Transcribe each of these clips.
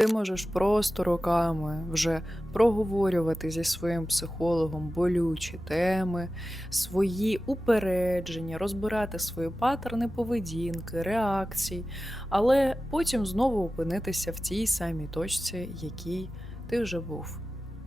Ти можеш просто роками вже проговорювати зі своїм психологом болючі теми, свої упередження, розбирати свої паттерни поведінки, реакцій, але потім знову опинитися в тій самій точці, якій ти вже був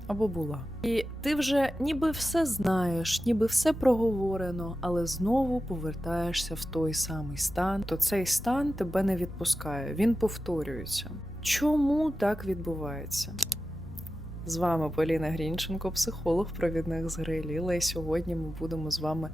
або була. І ти вже ніби все знаєш, ніби все проговорено, але знову повертаєшся в той самий стан, то цей стан тебе не відпускає, він повторюється. Чому так відбувається? З вами Поліна Грінченко, психолог провідних з гри і сьогодні ми будемо з вами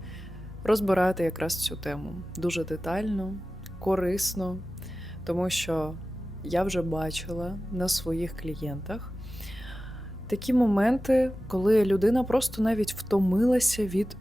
розбирати якраз цю тему дуже детально, корисно, тому що я вже бачила на своїх клієнтах такі моменти, коли людина просто навіть втомилася від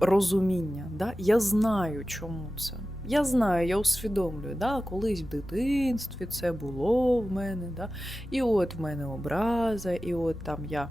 розуміння. Да? Я знаю, чому це. Я знаю, я усвідомлюю, да? колись в дитинстві це було в мене, да? і от в мене образа, і от там я,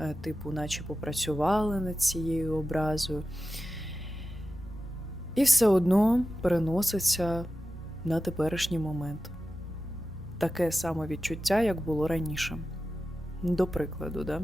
е, типу, наче попрацювала над цією образою. І все одно переноситься на теперішній момент. Таке саме відчуття, як було раніше. До прикладу, да?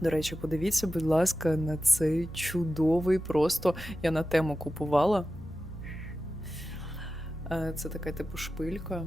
До речі, подивіться, будь ласка, на цей чудовий просто. Я на тему купувала. Е, Це така типу шпилька.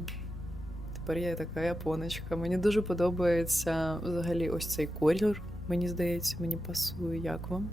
Тепер я така японочка. Мені дуже подобається взагалі ось цей колір. Мені здається, мені пасує. Як вам?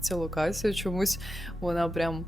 Ця локація чомусь вона прям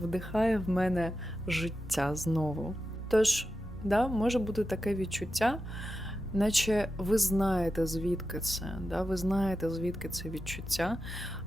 вдихає в мене життя знову. Тож, да, може бути таке відчуття, наче ви знаєте, звідки це, да? ви знаєте, звідки це відчуття,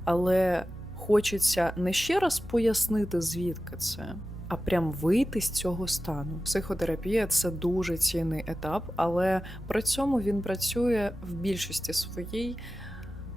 але хочеться не ще раз пояснити, звідки це, а прям вийти з цього стану. Психотерапія це дуже цінний етап, але при цьому він працює в більшості своїй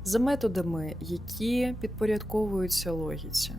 за методами, які підпорядковуються логіці,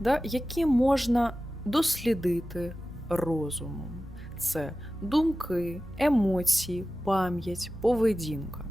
да? які можна дослідити розумом. Це думки, емоції, пам'ять, поведінка.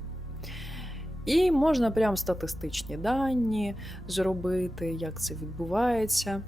І можна прям статистичні дані зробити, як це відбувається.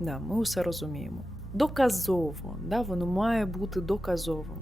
Да, Ми усе розуміємо. Доказово, да, воно має бути доказовим.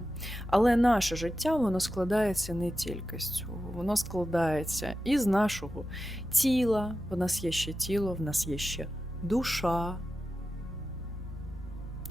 Але наше життя воно складається не тільки з цього, воно складається і з нашого тіла. В нас є ще тіло, в нас є ще душа,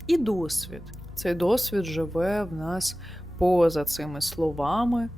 і досвід. Цей досвід живе в нас поза цими словами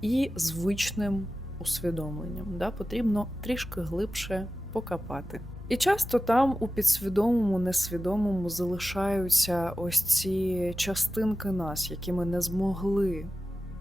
і звичним усвідомленням. Да? Потрібно трішки глибше покопати. І часто там у підсвідомому, несвідомому залишаються ось ці частинки нас, які ми не змогли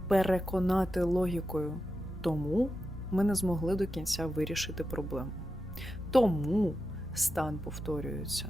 переконати логікою. Тому ми не змогли до кінця вирішити проблему. Тому стан повторюється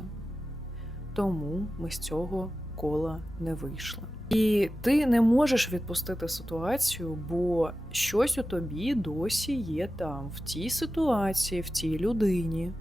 тому ми з цього кола не вийшли. І ти не можеш відпустити ситуацію, бо щось у тобі досі є там, в тій ситуації, в тій людині,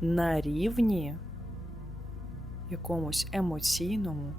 на рівні якомусь емоційному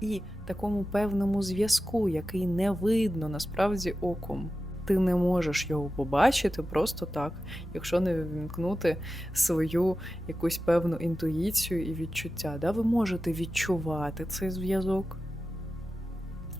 і такому певному зв'язку, який не видно насправді оком ти не можеш його побачити просто так, якщо не вімкнути свою якусь певну інтуїцію і відчуття. Да? Ви можете відчувати цей зв'язок,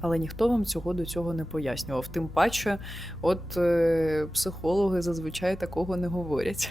але ніхто вам цього до цього не пояснював. Тим паче, от е, психологи зазвичай такого не говорять.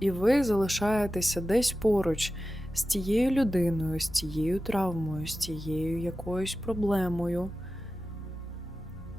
І ви залишаєтеся десь поруч з тією людиною, з тією травмою, з тією якоюсь проблемою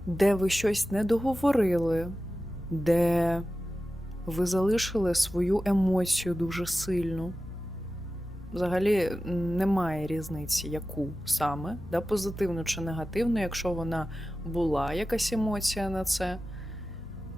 де ви щось не договорили, де ви залишили свою емоцію дуже сильну. Взагалі немає різниці, яку саме, да, позитивну чи негативну, якщо вона була якась емоція на це,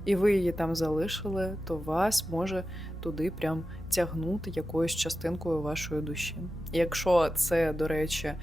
і ви її там залишили, то вас може туди прям тягнути якоюсь частинкою вашої душі. Якщо це, до речі,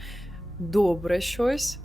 добре щось,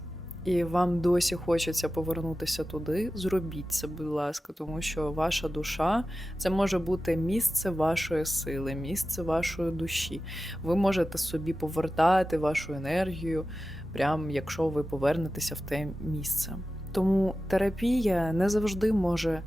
і вам досі хочеться повернутися туди, зробіть це, будь ласка, тому що ваша душа це може бути місце вашої сили, місце вашої душі. Ви можете собі повертати вашу енергію, прям якщо ви повернетеся в те місце. Тому терапія не завжди може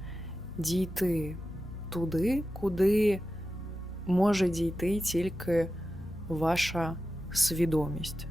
дійти туди, куди може дійти тільки ваша свідомість.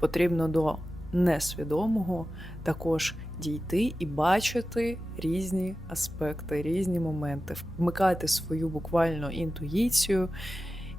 потрібно до несвідомого також дійти і бачити різні аспекти, різні моменти, вмикати свою буквально інтуїцію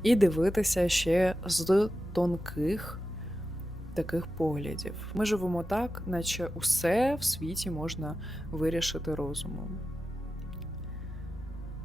і дивитися ще з тонких таких поглядів. Ми живемо так, наче усе в світі можна вирішити розумом.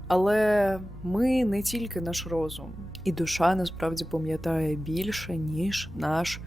Але ми не тільки наш розум, і душа насправді пам'ятає більше, ніж наш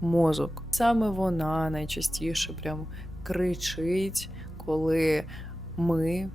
мозок. Саме вона найчастіше прям кричить, коли ми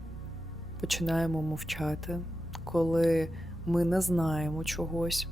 починаємо мовчати, коли ми не знаємо чогось.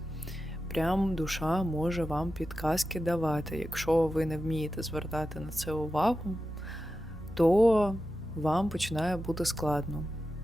Прям душа може вам підказки давати. Якщо ви не вмієте звертати на це увагу, то вам починає бути складно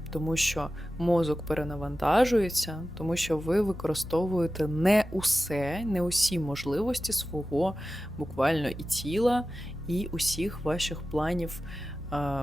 тому що мозок перенавантажується, тому що ви використовуєте не усе, не усі можливості свого буквально і тіла, і усіх ваших планів,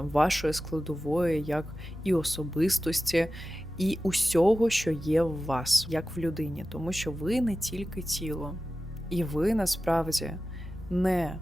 вашої складової, як і особистості, і усього, що є в вас, як в людині, тому що ви не тільки тіло, і ви насправді не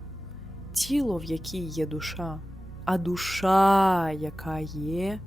тіло, в якій є душа, а душа, яка є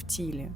в тілі.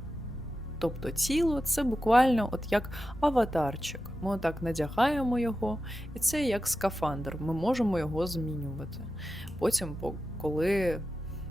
Тобто тіло це буквально от як аватарчик. Ми отак надягаємо його, і це як скафандр, ми можемо його змінювати. Потім, коли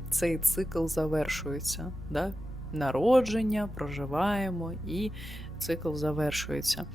цей цикл завершується, да? народження, проживаємо, і цикл завершується.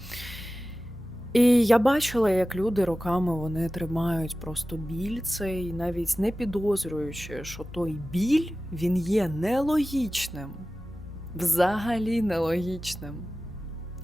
І я бачила, як люди роками вони тримають просто біль цей, навіть не підозрюючи, що той біль він є нелогічним взагалі нелогічним.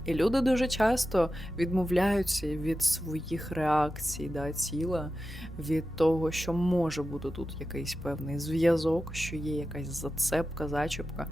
І люди дуже часто відмовляються від своїх реакцій да, тіла, від того, що може бути тут якийсь певний зв'язок, що є якась зацепка, зачепка,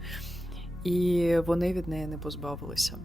і вони від неї не позбавилися.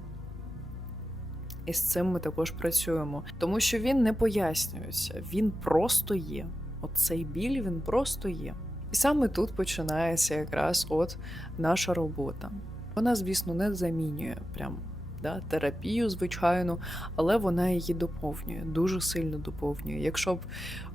І з цим ми також працюємо, тому що він не пояснюється, він просто є. Оцей біль він просто є. І саме тут починається якраз от наша робота. Вона, звісно, не замінює прям да, терапію, звичайно, але вона її доповнює, дуже сильно доповнює. Якщо б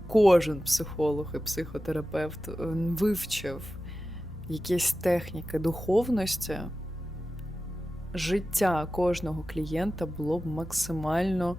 кожен психолог і психотерапевт е, вивчив якісь техніки духовності, життя кожного клієнта було б максимально.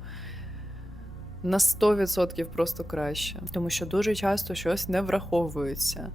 На 100% просто краще, тому що дуже часто щось не враховується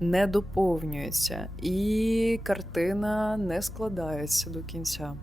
не доповнюється, і картина не складається до кінця.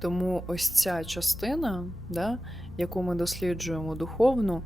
Тому ось ця частина, да, яку ми досліджуємо духовну,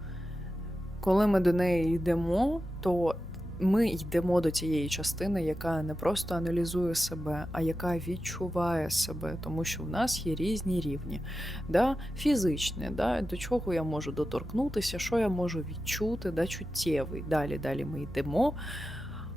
коли ми до неї йдемо, то ми йдемо до тієї частини, яка не просто аналізує себе, а яка відчуває себе, тому що в нас є різні рівні, да, фізичні, да, до чого я можу доторкнутися, що я можу відчути, да, чуттєвий. Далі, далі ми йдемо.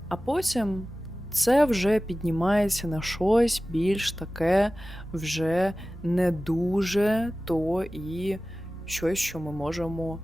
А потім це вже піднімається на щось більш таке, вже не дуже то і щось, що ми можемо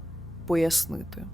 пояснити.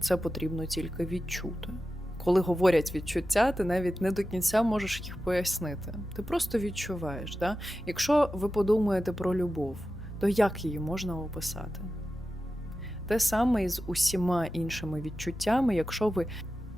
Це потрібно тільки відчути. Коли говорять відчуття, ти навіть не до кінця можеш їх пояснити. Ти просто відчуваєш. Да? Якщо ви подумаєте про любов, то як її можна описати? Те саме і з усіма іншими відчуттями, якщо ви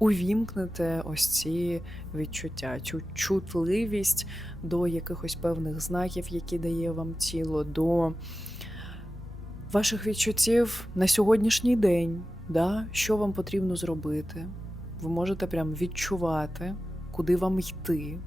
увімкнете ось ці відчуття, цю чутливість до якихось певних знаків, які дає вам тіло, до ваших відчуттів на сьогоднішній день, да? що вам потрібно зробити. Ви можете прям відчувати, куди вам йти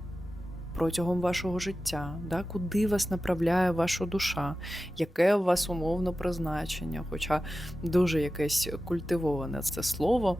протягом вашого життя, да? куди вас направляє ваша душа, яке у вас умовно призначення, хоча дуже якесь культивоване це слово.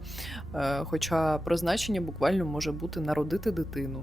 Е, хоча призначення буквально може бути народити дитину.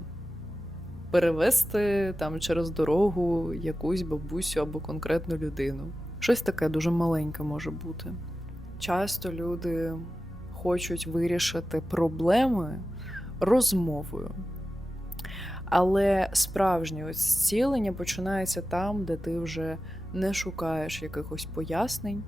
Перевести там через дорогу якусь бабусю або конкретну людину. Щось таке дуже маленьке може бути. Часто люди хочуть вирішити проблеми розмовою. Але справжнє ось зцілення починається там, де ти вже не шукаєш якихось пояснень,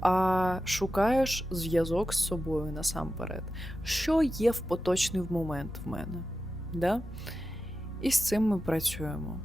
а шукаєш зв'язок з собою насамперед, що є в поточний момент в мене. Да? І з цим ми працюємо.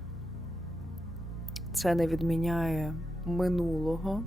Це не відміняє минулого,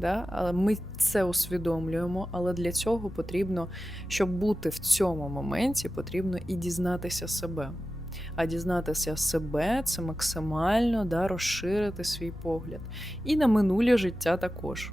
Да? Але ми це усвідомлюємо, але для цього потрібно, щоб бути в цьому моменті, потрібно і дізнатися себе. А дізнатися себе це максимально да, розширити свій погляд. І на минуле життя також,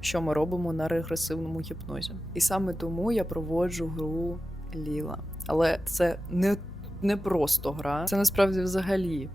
що ми робимо на регресивному гіпнозі. І саме тому я проводжу гру Ліла. Але це не, не просто гра, це насправді взагалі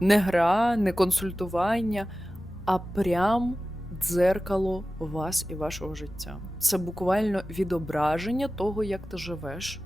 не гра, не консультування, а прям дзеркало вас і вашого життя. Це буквально відображення того, як ти живеш,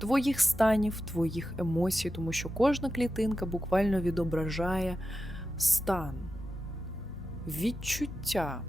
твоїх станів, твоїх емоцій, тому що кожна клітинка буквально відображає стан, відчуття,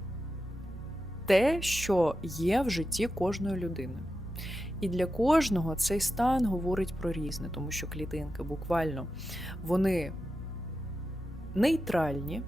те, що є в житті кожної людини. І для кожного цей стан говорить про різне, тому що клітинки буквально вони нейтральні,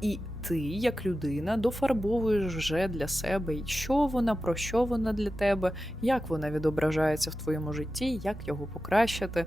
і ти, як людина, дофарбовуєш вже для себе, і що вона, про що вона для тебе, як вона відображається в твоєму житті, як його покращити.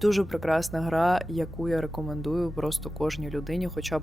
Дуже прекрасна гра, яку я рекомендую просто кожній людині, хоча б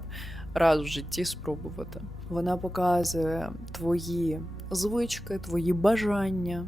раз в житті спробувати. Вона показує твої звички, твої бажання,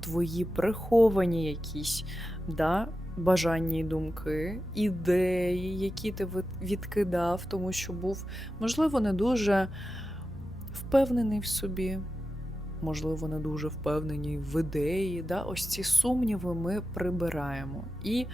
твої приховані якісь да, бажання і думки, ідеї, які ти відкидав, тому що був, можливо, не дуже впевнений в собі, можливо, не дуже впевнені в ідеї. Да? Ось ці сумніви ми прибираємо і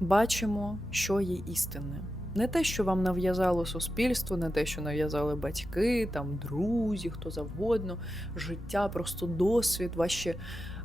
бачимо, що є істинне. Не те, що вам нав'язало суспільство, не те, що нав'язали батьки, там друзі, хто завгодно, життя, просто досвід, ваші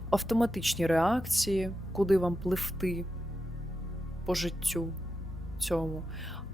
автоматичні реакції, куди вам пливти по життю цьому,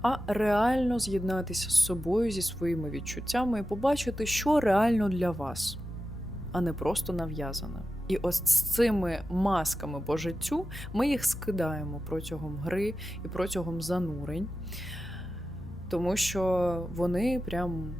а реально з'єднатися з собою, зі своїми відчуттями і побачити, що реально для вас, а не просто нав'язане. І ось з цими масками по життю ми їх скидаємо протягом гри і протягом занурень, тому що вони прям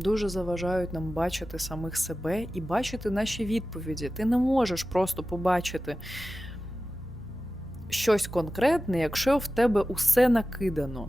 дуже заважають нам бачити самих себе і бачити наші відповіді. Ти не можеш просто побачити щось конкретне, якщо в тебе усе накидано.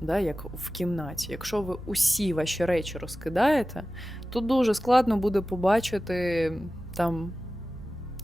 Да, Як в кімнаті. Якщо ви усі ваші речі розкидаєте, то дуже складно буде побачити там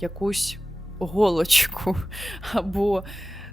якусь голочку або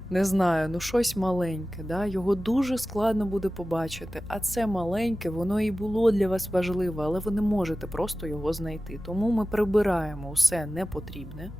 не знаю, ну щось маленьке. да? Його дуже складно буде побачити. А це маленьке, воно і було для вас важливе, але ви не можете просто його знайти. Тому ми прибираємо усе непотрібне.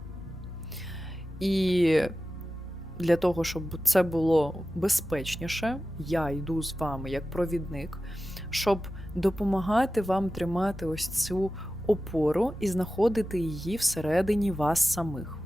І для того, щоб це було безпечніше, я йду з вами як провідник, щоб допомагати вам тримати ось цю опору і знаходити її всередині вас самих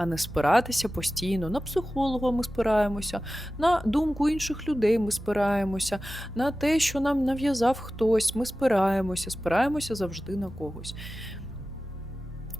а не спиратися постійно. На психолога ми спираємося, на думку інших людей ми спираємося, на те, що нам нав'язав хтось, ми спираємося, спираємося завжди на когось.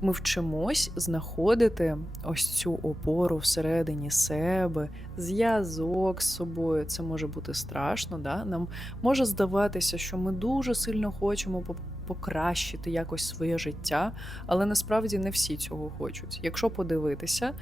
Ми вчимось знаходити ось цю опору всередині себе, зв'язок з собою. Це може бути страшно. Да? Нам може здаватися, що ми дуже сильно хочемо покращити якось своє життя, але насправді не всі цього хочуть. Якщо подивитися,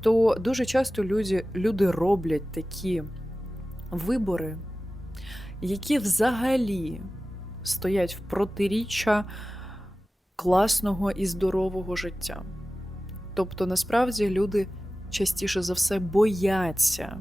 то дуже часто люди, люди роблять такі вибори, які взагалі стоять в протиріччя класного і здорового життя. Тобто, насправді люди частіше за все бояться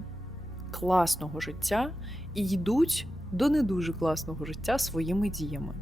класного життя і йдуть до не дуже класного життя своїми діями.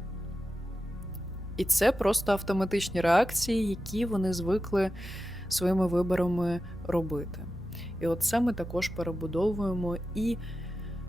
І це просто автоматичні реакції, які вони звикли своїми виборами робити. І от це ми також перебудовуємо і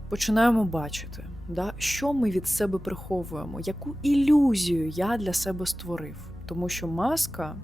починаємо бачити, да, що ми від себе приховуємо, яку ілюзію я для себе створив. Тому що маска,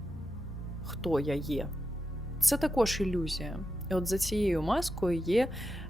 хто я є, це також ілюзія. І от за цією маскою є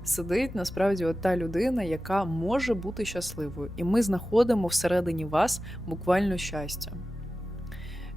сидить насправді от та людина, яка може бути щасливою. І ми знаходимо всередині вас буквально щастя.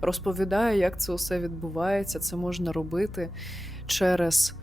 Розповідаю, як це усе відбувається. Це можна робити через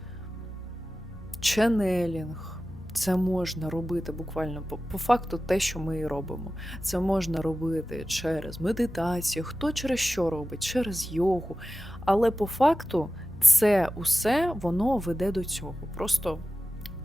ченелінг. Це можна робити буквально по, по факту те, що ми і робимо. Це можна робити через медитацію, хто через що робить, через йогу. Але по факту це усе воно веде до цього. Просто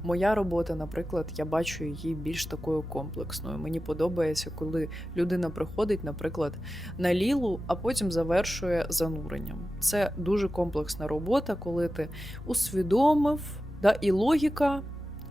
Моя робота, наприклад, я бачу її більш такою комплексною. Мені подобається, коли людина приходить, наприклад, на лілу, а потім завершує зануренням. Це дуже комплексна робота, коли ти усвідомив, да, і логіка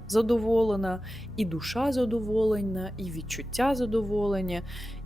задоволена, і душа задоволена, і відчуття задоволення,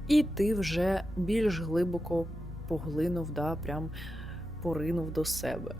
і ти вже більш глибоко поглинув, да, прям поринув до себе.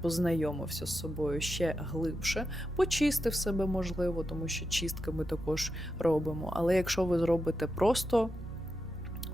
Познайомився з собою ще глибше, почистив себе, можливо, тому що чистки ми також робимо. Але якщо ви зробите просто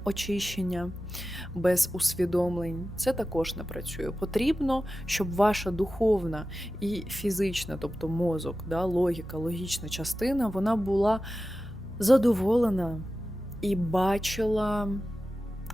очищення без усвідомлень, це також не працює. Потрібно, щоб ваша духовна і фізична, тобто мозок, да, логіка, логічна частина, вона була задоволена і бачила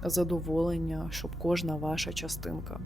задоволення, щоб кожна ваша частинка.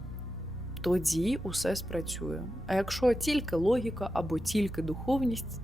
Тоді усе спрацює. А якщо тільки логіка або тільки духовність,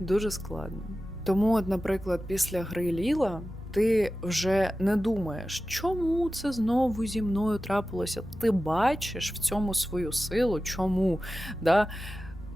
дуже складно. Тому, от, наприклад, після гри Ліла ти вже не думаєш, чому це знову зі мною трапилося. Ти бачиш в цьому свою силу, чому. Да?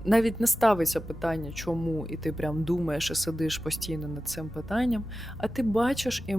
Навіть не ставиться питання, чому, і ти прям думаєш і сидиш постійно над цим питанням, а ти бачиш і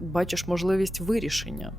бачиш можливість вирішення.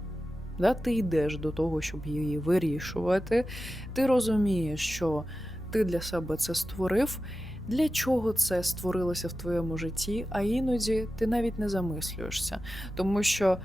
Да? Ти йдеш до того, щоб її вирішувати. Ти розумієш, що ти для себе це створив, для чого це створилося в твоєму житті, а іноді ти навіть не замислюєшся. Тому що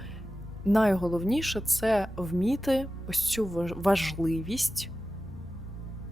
найголовніше це вміти ось цю важливість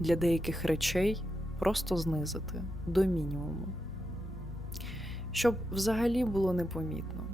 для деяких речей просто знизити до мінімуму, щоб взагалі було непомітно.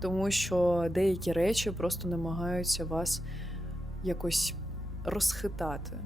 Тому що деякі речі просто намагаються вас якось розхитати.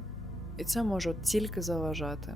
І це може тільки заважати,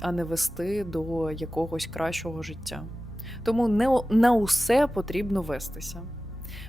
а не вести до якогось кращого життя. Тому не на усе потрібно вестися.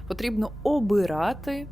Потрібно обирати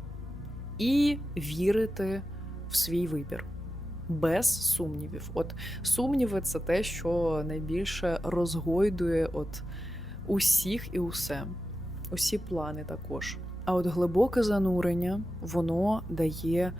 і вірити в свій вибір. Без сумнівів. От сумніви це те, що найбільше розгойдує от усіх і усе усі плани також. А от глибоке занурення воно дає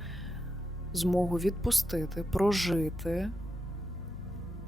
змогу відпустити, прожити,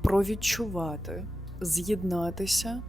провідчувати, з'єднатися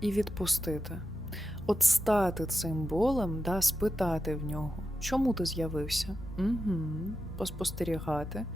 і відпустити. От стати цим болем, да, спитати в нього, чому ти з'явився? Угу. Поспостерігати,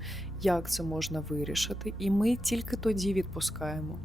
як це можна вирішити, і ми тільки тоді відпускаємо.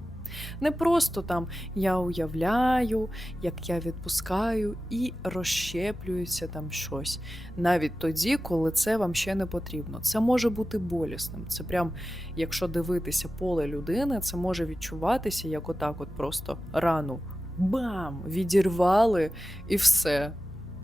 Не просто там я уявляю, як я відпускаю і розщеплюється там щось. Навіть тоді, коли це вам ще не потрібно. Це може бути болісним. Це прям, якщо дивитися поле людини, це може відчуватися як отак, от просто рану. Бам! Відірвали і все.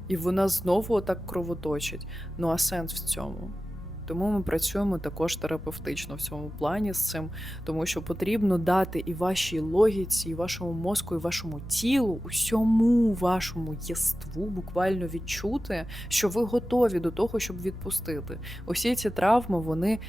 І вона знову отак кровоточить. Ну а сенс в цьому? Тому ми працюємо також терапевтично в цьому плані з цим, тому що потрібно дати і вашій логіці, і вашому мозку, і вашому тілу, усьому вашому єству буквально відчути, що ви готові до того, щоб відпустити. Усі ці травми, вони.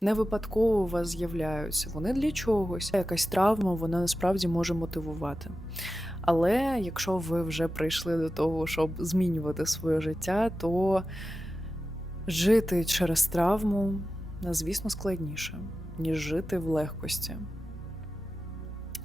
Не випадково у вас з'являються, вони для чогось. Якась травма, вона насправді може мотивувати. Але якщо ви вже прийшли до того, щоб змінювати своє життя, то Жити через травму, звісно, складніше, ніж жити в легкості.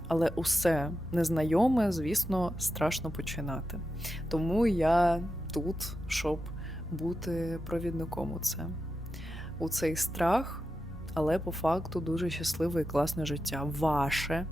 Але усе незнайоме, звісно, страшно починати. Тому я тут, щоб бути провідником у це. У цей страх, але по факту дуже щасливе і класне життя. Ваше,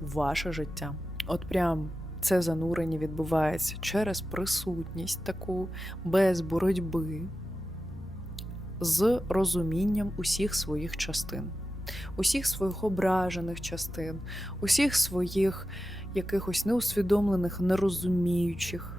ваше життя. От прям це занурення відбувається через присутність таку, без боротьби з розумінням усіх своїх частин, усіх своїх ображених частин, усіх своїх якихось неусвідомлених, нерозуміючих.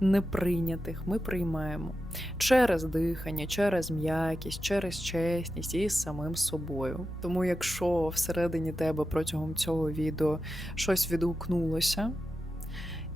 Неприйнятих ми приймаємо через дихання, через м'якість, через чесність і з самим собою. Тому, якщо всередині тебе протягом цього відео щось відгукнулося,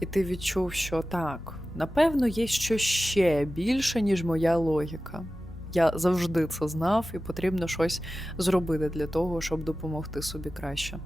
і ти відчув, що так, напевно, є щось ще більше, ніж моя логіка. Я завжди це знав, і потрібно щось зробити для того, щоб допомогти собі краще.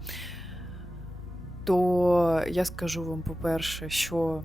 То я скажу вам, по-перше, що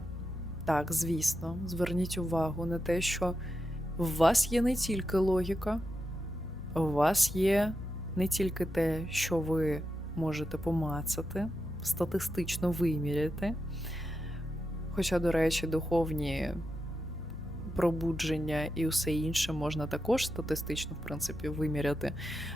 так, звісно, зверніть увагу на те, що в вас є не тільки логіка, у вас є не тільки те, що ви можете помацати, статистично виміряти. Хоча, до речі, духовні пробудження і усе інше можна також статистично, в принципі, виміряти,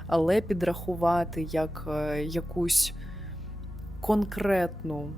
але підрахувати як е, якусь конкретну,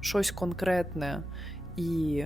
щось конкретне і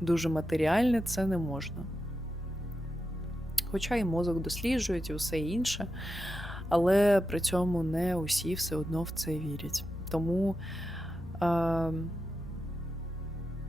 дуже матеріальне це не можна. Хоча і мозок досліджують і все інше, але при цьому не усі все одно в це вірять. Тому. Е,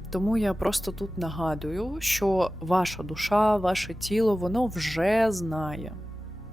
тому я просто тут нагадую, що ваша душа, ваше тіло, воно вже знає.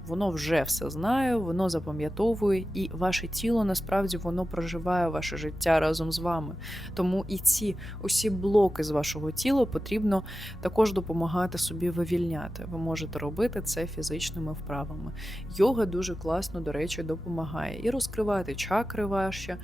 Воно вже все знає, воно запам'ятовує, і ваше тіло насправді воно проживає ваше життя разом з вами. Тому і ці усі блоки з вашого тіла потрібно також допомагати собі вивільняти. Ви можете робити це фізичними вправами. Йога дуже класно, до речі, допомагає і розкривати чакри ваші,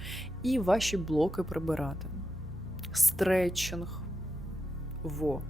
і ваші блоки прибирати стретчинг. Во.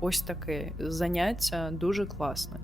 Ось таке заняття дуже класне.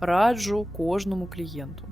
Раджу кожному клієнту.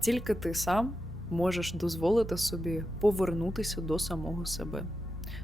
Тільки ти сам можеш дозволити собі повернутися до самого себе.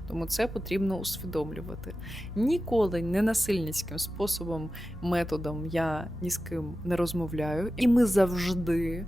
Тому це потрібно усвідомлювати. Ніколи не насильницьким способом, методом я ні з ким не розмовляю, і ми завжди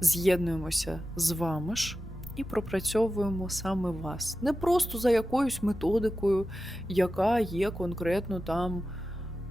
з'єднуємося з вами ж і пропрацьовуємо саме вас. Не просто за якоюсь методикою, яка є конкретно там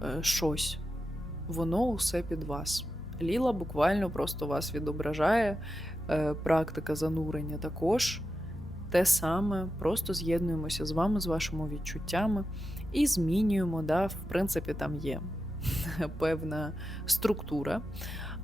е, щось. Воно усе під вас. Ліла буквально просто вас відображає. Е, практика занурення також. Те саме, просто з'єднуємося з вами, з вашими відчуттями і змінюємо. Да, В принципі, там є певна структура,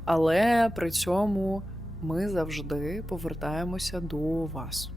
але при цьому ми завжди повертаємося до вас.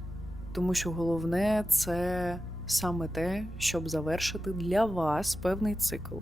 Тому що головне це саме те, щоб завершити для вас певний цикл.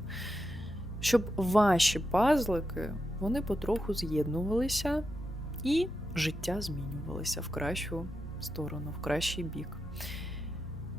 Щоб ваші пазлики вони потроху з'єднувалися і життя змінювалося в кращу сторону, в кращий бік.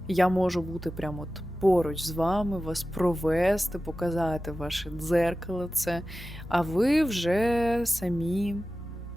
Я можу бути прямо от поруч з вами, вас провести, показати ваше дзеркало це, а ви вже самі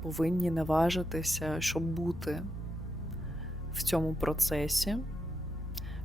повинні наважитися, щоб бути в цьому процесі,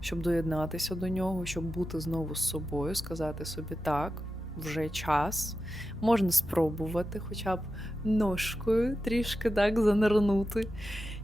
щоб доєднатися до нього, щоб бути знову з собою, сказати собі так, вже час. Можна спробувати хоча б ножкою трішки так занирнути,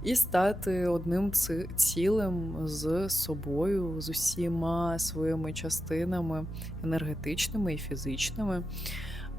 і стати одним цілим з собою, з усіма своїми частинами енергетичними і фізичними.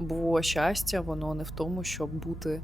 Бо щастя, воно не в тому, щоб бути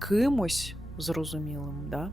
кимось зрозумілим, да?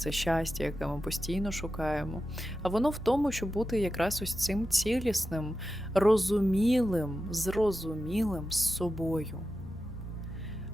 це щастя, яке ми постійно шукаємо. А воно в тому, щоб бути якраз ось цим цілісним, розумілим, зрозумілим з собою.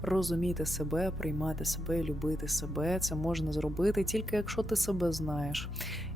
Розуміти себе, приймати себе, любити себе це можна зробити тільки якщо ти себе знаєш.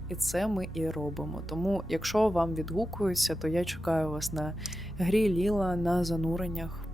І це ми і робимо. Тому, якщо вам відгукується, то я чекаю вас на грі Ліла на зануреннях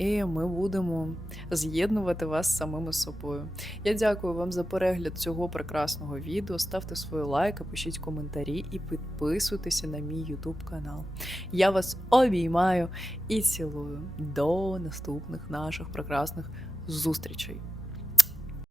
і ми будемо з'єднувати вас самими собою. Я дякую вам за перегляд цього прекрасного відео. Ставте свої лайки, пишіть коментарі і підписуйтеся на мій YouTube канал. Я вас обіймаю і цілую до наступних наших прекрасних зустрічей.